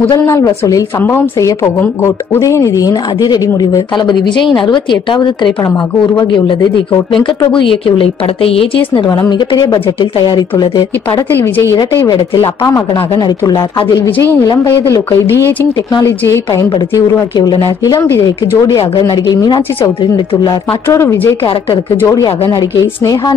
முதல் நாள் வசூலில் சம்பவம் செய்ய போகும் கோட் உதயநிதியின் அதிரடி முடிவு. தளபதி விஜயின் அறுபத்தி எட்டாவது திரைப்படமாக உருவாகியுள்ளது தி கோட். வெங்கட் பிரபு இயக்கியுள்ள இப்படத்தை ஏஜிஎஸ் நிறுவனம் மிகப்பெரிய பட்ஜெட்டில் தயாரித்துள்ளது. இப்படத்தில் விஜய் இரட்டை வேடத்தில் அப்பா மகனாக நடித்துள்ளார். அதில் விஜயின் இளம் வயது லுக்கை டிஏஜிங் டெக்னாலஜியை பயன்படுத்தி உருவாக்கியுள்ளனர். இளம் விஜய்க்கு ஜோடியாக நடிகை மீனாட்சி சௌத்ரி நடித்துள்ளார். மற்றொரு விஜய் கேரக்டருக்கு ஜோடியாக நடிகை ஸ்னேகா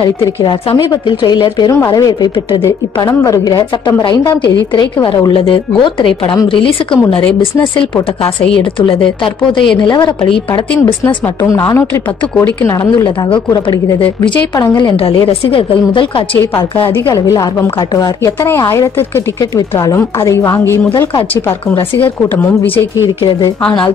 நடித்திருக்கிறார். சமீபத்தில் ட்ரெய்லர் பெரும் வரவேற்பை பெற்றது. இப்படம் வருகிற செப்டம்பர் ஐந்தாம் தேதி திரைக்கு வர உள்ளது. கோட் திரைப்படம் ரிலீஸுக்கு முன்னரே பிசினஸில் போட்ட காசை எடுத்துள்ளது. தற்போதைய நிலவரப்படி படத்தின் பிசினஸ் மட்டும் நானூற்றி பத்து கோடிக்கு நடந்துள்ளதாக கூறப்படுகிறது. விஜய் படங்கள் என்றாலே ரசிகர்கள் முதல் காட்சியை பார்க்க அதிக அளவில் ஆர்வம் காட்டுவார். எத்தனை ஆயிரத்திற்கு டிக்கெட் விற்றாலும் அதை வாங்கி முதல் காட்சி பார்க்கும் ரசிகர் கூட்டமும் விஜய்க்கு இருக்கிறது. ஆனால்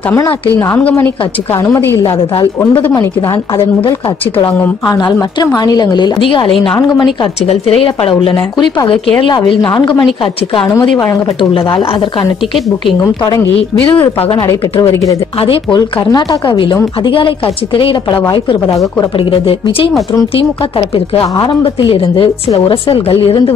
தமிழ்நாட்டில் நான்கு மணி காட்சிக்கு அனுமதி இல்லாததால் ஒன்பது மணிக்கு தான் அதன் முதல் காட்சி தொடங்கும். ஆனால் மற்ற மாநிலங்களில் அதிகாலை நான்கு மணி காட்சிகள் திரையிடப்பட உள்ளன. குறிப்பாக கேரளாவில் நான்கு மணி காட்சிக்கு அனுமதி வழங்கப்பட்டு உள்ளதால் அதற்கான டிக்கெட் புக்கிங்கும் தொடங்கி விறுவிறுப்பாக நடைபெற்று வருகிறது. அதேபோல் கர்நாடகாவிலும் அதிகாலை காட்சி திரையிடப்பட வாய்ப்பு இருப்பதாக கூறப்படுகிறது. விஜய் மற்றும் திமுக தரப்பிற்கு ஆரம்பத்தில் இருந்து சில உரசல்கள் இருந்து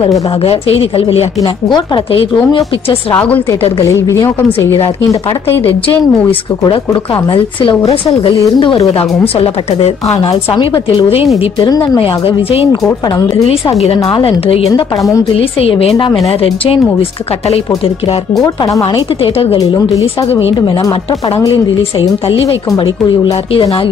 வருவதாக செய்திகள் வெளியாகின. கோட் படத்தை ரோமியோ பிக்சர்ஸ் ராகுல் தியேட்டர்களில் விநியோகம் செய்கிறார். இந்த படத்தை ரெட் ஜெயின் மூவிஸ்க்கு கூட கொடுக்காமல் சில உரசல்கள் இருந்து வருவதாகவும் சொல்லப்பட்டது. ஆனால் சமீபத்தில் உதயநிதி பெருந்தன்மையாக விஜயின் கோட் படம் ரிலீஸ் ஆகிற நாளன்று எந்த படமும் ரிலீஸ் செய்ய வேண்டாம் என ரெட் ஜெயின் மூவிஸ்க்கு கட்டளை போட்டிருக்கிறார். கோட் படம் படம் அனைத்து தியேட்டர்களிலும் ரிலீஸ் ஆக வேண்டும் என மற்ற படங்களின் ரிலீஸையும் தள்ளி வைக்கும்படி கூறியுள்ளார். இதனால்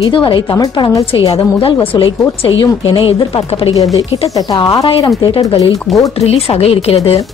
இதுவரை தமிழ் படங்கள் செய்யாத முதல் வசூலை கோட் செய்யும் என எதிர்பார்க்கப்படுகிறது. கிட்டத்தட்ட ஆறாயிரம் தியேட்டர்களில் கோட் ரிலீஸ் ஆக இருக்கிறது.